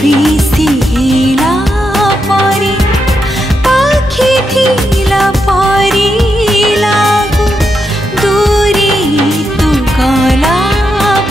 বিসিলা পরে, পাখি ঠিলা পরে লাগু, দূরে তু গলা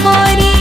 পরে।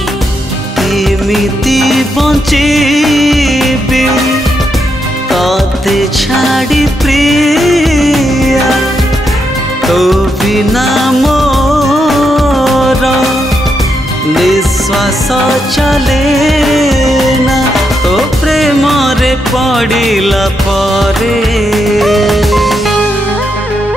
এমিতি বঞ্চিবি, তাতে ছাড়ি প্রিয়া তো বিনা মোর, নিশ্বাস চলে பாடில பாரே.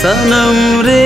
सनम रे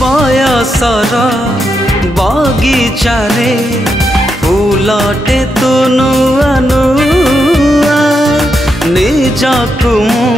ବୟସର ବଗିଚାରେ ଫୁଲଟେ ତୁ ନୂଆ ନୂଆ ନିଜକୁ ମୁଁ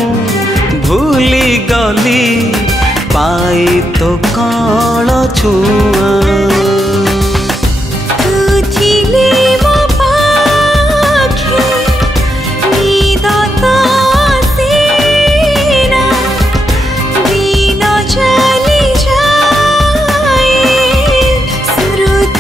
ଭୁଲି ଗଲି ପାଇ ତୋ କଳ ଛୁଆ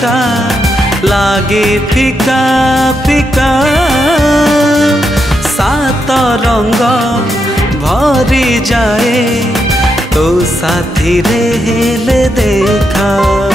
फिका लागे फिका फिका। सात रंग भरी जाए तो साथी रे हेले देखा।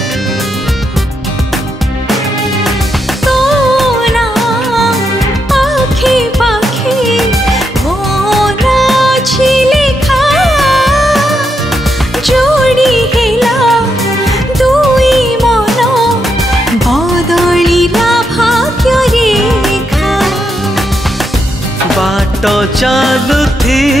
ବାଟ ଚାଲୁଥିଲେ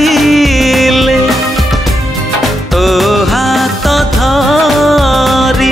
ତୋ ହାତ ଧରି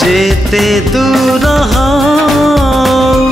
ଯେତେ ଦୂର ହଉ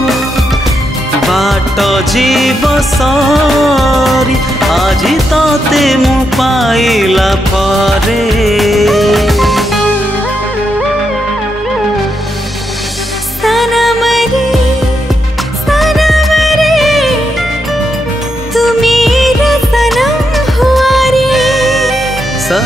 ବାଟ ଯିବ ସରି ଆଜି ତତେ ମୁଁ ପାଇଲା ପରେ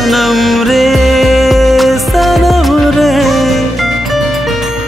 सनम रे सनम रे।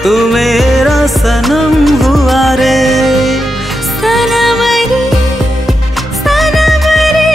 तू मेरा सनम हुआ रे। सनम रे सनम रे।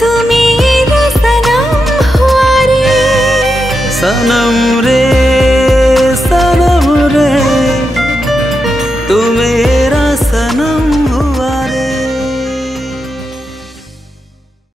तू मेरा सनम हुआ रे। सनम रे।